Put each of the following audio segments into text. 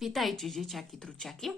Witajcie dzieciaki, truciaki.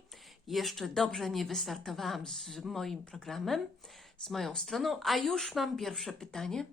Jeszcze dobrze nie wystartowałam z moim programem, z moją stroną, a już mam pierwsze pytanie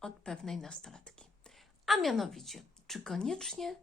od pewnej nastolatki. A mianowicie, czy koniecznie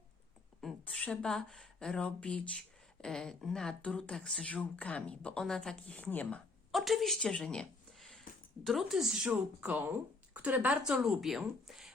trzeba robić e, na drutach z żyłkami, bo ona takich nie ma? Oczywiście, że nie. Druty z żyłką, które bardzo lubię,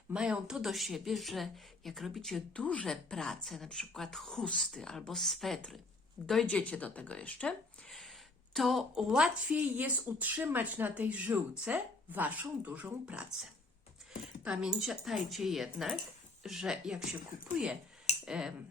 mają to do siebie, że jak robicie duże prace, na przykład chusty albo swetry, dojdziecie do tego jeszcze, to łatwiej jest utrzymać na tej żyłce waszą dużą pracę. Pamiętajcie jednak, że jak się kupuje em,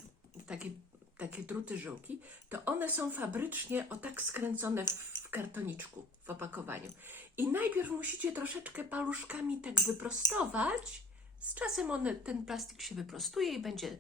takie, takie druty żyłki, to one są fabrycznie o tak skręcone w, kartoniczku, w opakowaniu. I najpierw musicie troszeczkę paluszkami tak wyprostować. Z czasem one, ten plastik się wyprostuje i będzie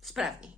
sprawniej.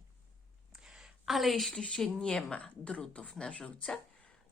Ale jeśli się nie ma drutów na żyłce,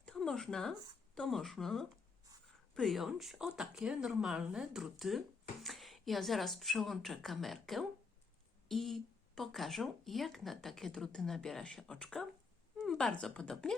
to można, to można wyjąć o takie normalne druty. Ja zaraz przełączę kamerkę i pokażę, jak na takie druty nabiera się oczka. Bardzo podobnie.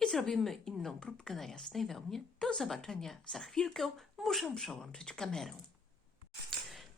I zrobimy inną próbkę na jasnej wełnie. Do zobaczenia za chwilkę. Muszę przełączyć kamerę.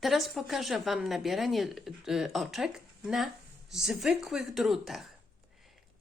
Teraz pokażę Wam nabieranie y, oczek na zwykłych drutach.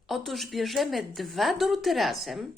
Otóż bierzemy dwa druty razem.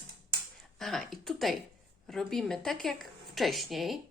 A, i tutaj robimy tak jak wcześniej.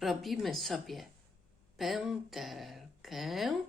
Robimy sobie pętelkę.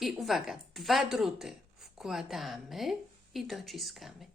I uwaga, dwa druty wkładamy i dociskamy.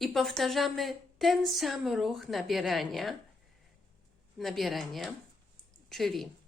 I powtarzamy ten sam ruch nabierania, nabierania, czyli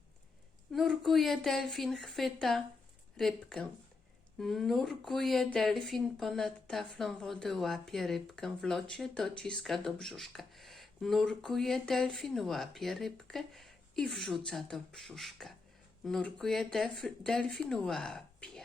nurkuje delfin, chwyta rybkę. Nurkuje delfin ponad taflą wody, łapie rybkę w locie, dociska do brzuszka. Nurkuje delfin, łapie rybkę i wrzuca do brzuszka. Nurkuje delf- delfin, łapie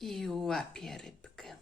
i łapie rybkę.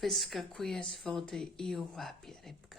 Wyskakuje z wody i łapie rybkę.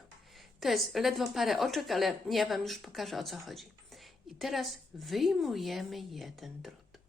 To jest ledwo parę oczek, ale ja Wam już pokażę o co chodzi. I teraz wyjmujemy jeden drut.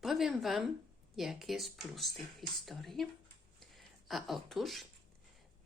Powiem Wam, jaki jest plus tej historii. A otóż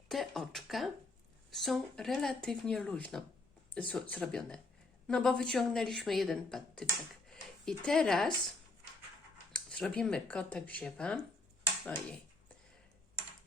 te oczka są relatywnie luźno zrobione. No bo wyciągnęliśmy jeden patyczek. I teraz zrobimy kotek ziewa. Ojej.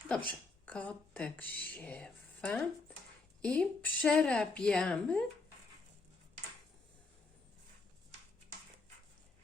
Dobrze. Kotek ziewa. I przerabiamy.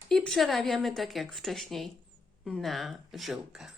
I przerabiamy tak jak wcześniej na żyłkach.